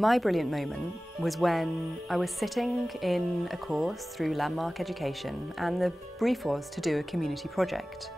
My brilliant moment was when I was sitting in a course through Landmark Education and the brief was to do a community project.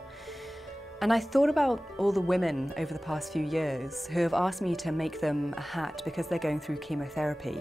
And I thought about all the women over the past few years who have asked me to make them a hat because they're going through chemotherapy.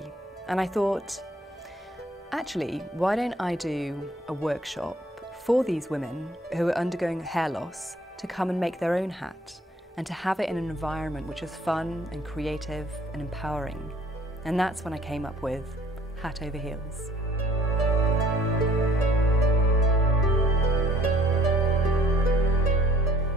And I thought, actually, why don't I do a workshop for these women who are undergoing hair loss to come and make their own hat and to have it in an environment which is fun and creative and empowering. And that's when I came up with Hat Over Heels.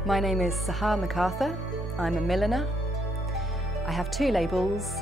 My name is Sahar MacArthur. I'm a milliner. I have two labels,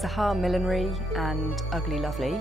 Sahar Millinery and Ugly Lovely.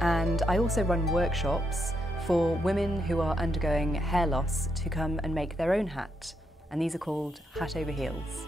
And I also run workshops for women who are undergoing hair loss to come and make their own hat and these are called Hat Over Heels.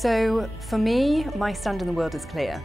So for me, my stand in the world is clear.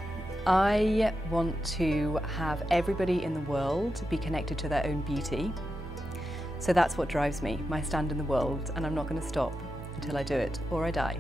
I want to have everybody in the world be connected to their own beauty. So that's what drives me, my stand in the world, and I'm not going to stop until I do it or I die.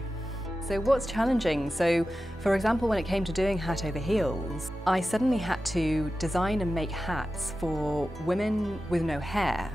So what's challenging? So for example, when it came to doing Hat Over Heels, I suddenly had to design and make hats for women with no hair.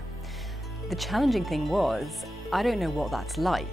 The challenging thing was I don't know what that's like.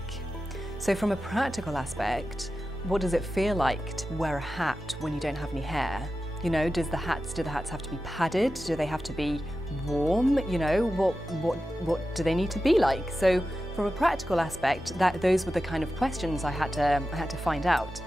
So from a practical aspect, what does it feel like to wear a hat when you don't have any hair? You know, does the hats do the hats have to be padded? Do they have to be warm? You know, what what what do they need to be like? So from a practical aspect, that those were the kind of questions I had to I had to find out.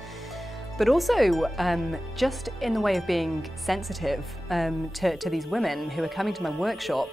But also, um, just in the way of being sensitive um, to, to these women who are coming to my workshop,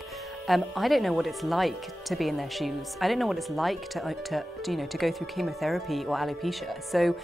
um, I don't know what it's like to be in their shoes. I don't know what it's like to, to, you know, to go through chemotherapy or alopecia. So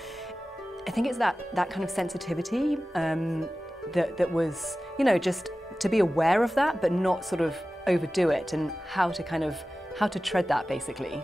I think it's that, that kind of sensitivity um, that, that was, you know, just to be aware of that, but not sort of overdo it and how to kind of, how to tread that basically.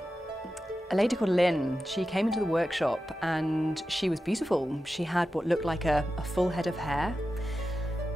A lady called Lynn, she came into the workshop and she was beautiful. She had what looked like a, a full head of hair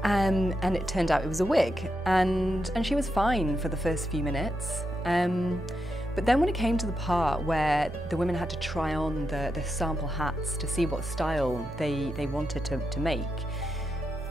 um, and it turned out it was a wig. And, and she was fine for the first few minutes. Um, but then when it came to the part where the women had to try on the, the sample hats to see what style they, they wanted to, to make,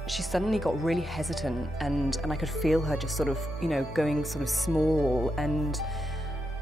she suddenly got really hesitant and, and I could feel her just sort of, you know, going sort of small and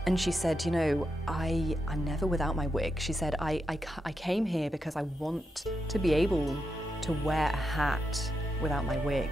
and she said, you know, I, I'm never without my wig. She said, I, I, I came here because I want to be able to wear a hat without my wig.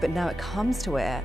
But now it comes to it,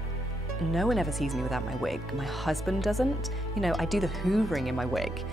no one ever sees me without my wig. My husband doesn't. You know, I do the hoovering in my wig.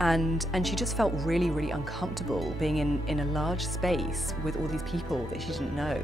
And, and she just felt really, really uncomfortable being in, in a large space with all these people that she didn't know.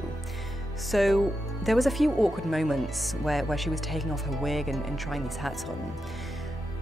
So there was a few awkward moments where, where she was taking off her wig and, and trying these hats on.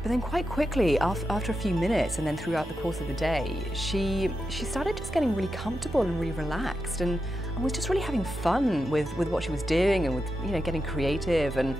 But then quite quickly, after a few minutes and then throughout the course of the day, she, she started just getting really comfortable and really relaxed and, and was just really having fun with, with what she was doing and with, you know, getting creative and,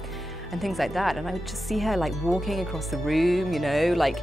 and things like that. And I would just see her like walking across the room, you know, like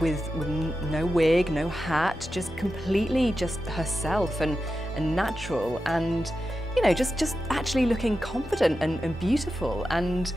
with, with no wig, no hat, just completely just herself and, and natural and, you know, just, just actually looking confident and, and beautiful. And,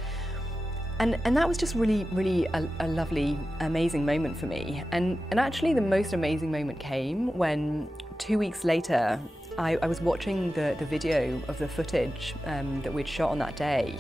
and, and that was just really, really a, a, lovely, amazing moment for me. And, and actually the most amazing moment came when two weeks later, I, I was watching the, the video of the footage um, that we'd shot on that day.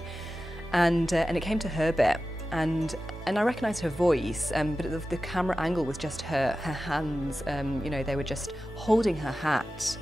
And, uh, and it came to her bit. And, and I recognised her voice, um, but the, the, camera angle was just her, her hands, um, you know, they were just holding her hat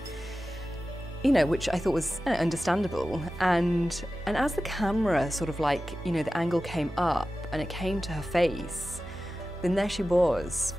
you know, which I thought was uh, understandable. And, and as the camera sort of like, you know, the angle came up and it came to her face, then there she was,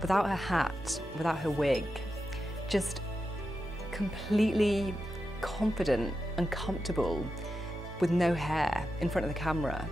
without her hat, without her wig, just completely confident and comfortable with no hair in front of the camera.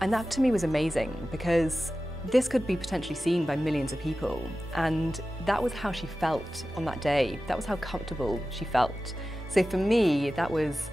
And that to me was amazing because this could be potentially seen by millions of people, and that was how she felt on that day. That was how comfortable she felt. So for me, that was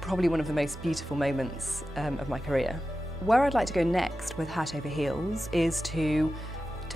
probably one of the most beautiful moments um, of my career. Where I'd like to go next with Hat Over Heels is to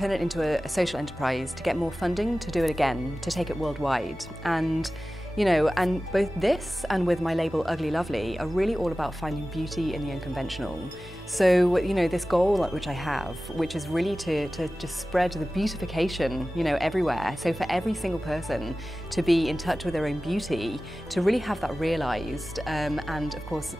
turn it into a, a social enterprise, to get more funding to do it again, to take it worldwide. And You know, and both this and with my label Ugly Lovely are really all about finding beauty in the unconventional. So, you know, this goal which I have, which is really to, to just spread the beautification, you know, everywhere. So for every single person to be in touch with their own beauty, to really have that realised. Um, and of course,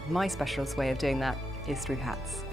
my specialist way of doing that is through hats.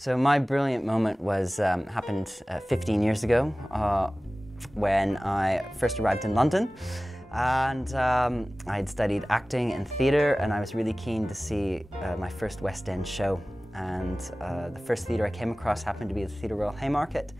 So my brilliant moment was um, happened uh, 15 years ago uh, when I first arrived in London. And um, I had studied acting and theatre and I was really keen to see uh, my first West End show. And uh, the first theatre I came across happened to be the Theatre Royal Haymarket.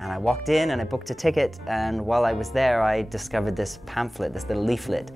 And I walked in and I booked a ticket and while I was there I discovered this pamphlet, this little leaflet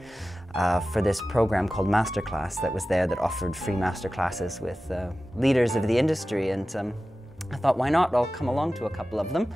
uh, for this program called Masterclass that was there that offered free masterclasses with uh, leaders of the industry. And um, I thought why not, I'll come along to a couple of them.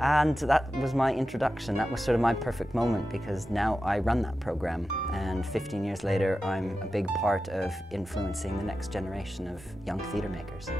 And that was my introduction, that was sort of my perfect moment because now I run that program. And 15 years later I'm a big part of influencing the next generation of young theatre makers.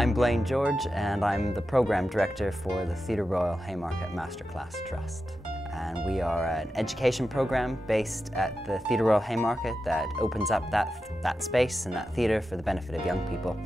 I'm Blaine George and I'm the Programme Director for the Theatre Royal Haymarket Masterclass Trust. And we are an education programme based at the Theatre Royal Haymarket that opens up that, that space and that theatre for the benefit of young people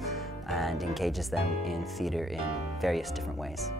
and engages them in theatre in various different ways.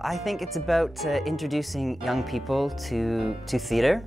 I think it's about uh, introducing young people to, to theatre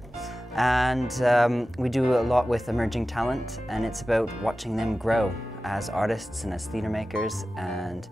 and um, we do a lot with emerging talent and it's about watching them grow as artists and as theatre makers and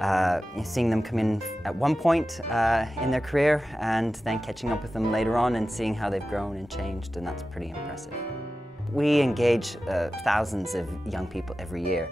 uh, seeing them come in at one point uh, in their career and then catching up with them later on and seeing how they've grown and changed and that's pretty impressive. We engage uh, thousands of young people every year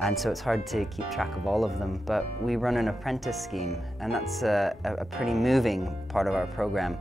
and so it's hard to keep track of all of them but we run an apprentice scheme and that's a, a pretty moving part of our program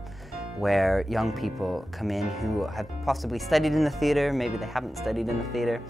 where young people come in who have possibly studied in the theatre, maybe they haven't studied in the theatre,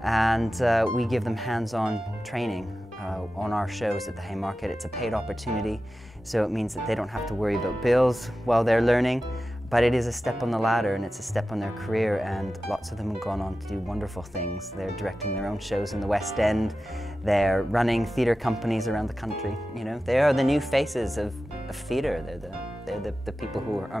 and uh, we give them hands-on training uh, on our shows at the Haymarket. It's a paid opportunity, so it means that they don't have to worry about bills while they're learning, but it is a step on the ladder and it's a step on their career and lots of them have gone on to do wonderful things. They're directing their own shows in the West End, they're running theatre companies around the country. You know, they are the new faces of, of theatre. They're, the, they're the, the people who are,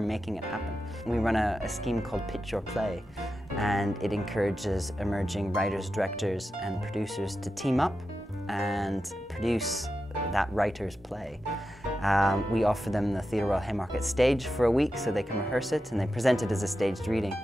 making it happen. We run a, a scheme called Pitch Your Play and it encourages emerging writers, directors and producers to team up and produce that writer's play. Um, we offer them the Theatre Royal Haymarket stage for a week so they can rehearse it and they present it as a staged reading.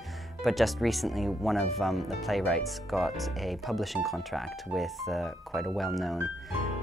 But just recently, one of um, the playwrights got a publishing contract with uh, quite a well-known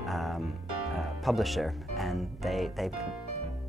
um, uh, publisher and they, they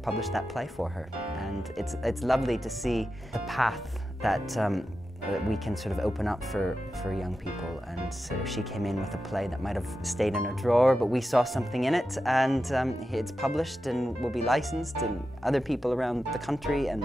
published that play for her. And it's, it's lovely to see the path that um, that we can sort of open up for, for young people. And so she came in with a play that might have stayed in a drawer, but we saw something in it and um, it's published and will be licensed and other people around the country and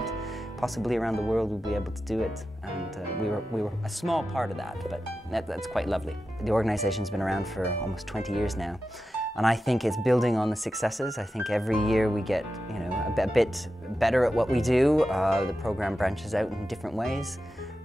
possibly around the world will be able to do it. And uh, we, were, we were a small part of that, but that, that's quite lovely. The organization's been around for almost 20 years now. And I think it's building on the successes. I think every year we get, you know, a bit better at what we do. Uh, the program branches out in different ways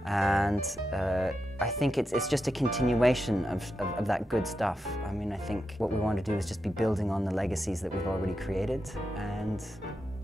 and uh, I think it's, it's just a continuation of, of, of, that good stuff. I mean, I think what we want to do is just be building on the legacies that we've already created and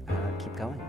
uh, keep going.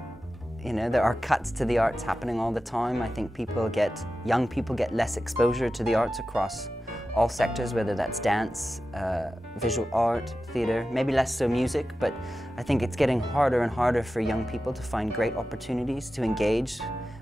You know, there are cuts to the arts happening all the time. I think people get, young people get less exposure to the arts across all sectors, whether that's dance, uh, visual art, theatre, maybe less so music, but I think it's getting harder and harder for young people to find great opportunities to engage.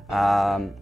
Um,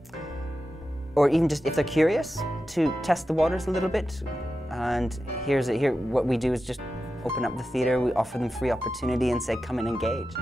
or even just if they're curious, to test the waters a little bit. And here's a, here, what we do is just open up the theatre, we offer them free opportunity and say, come and engage.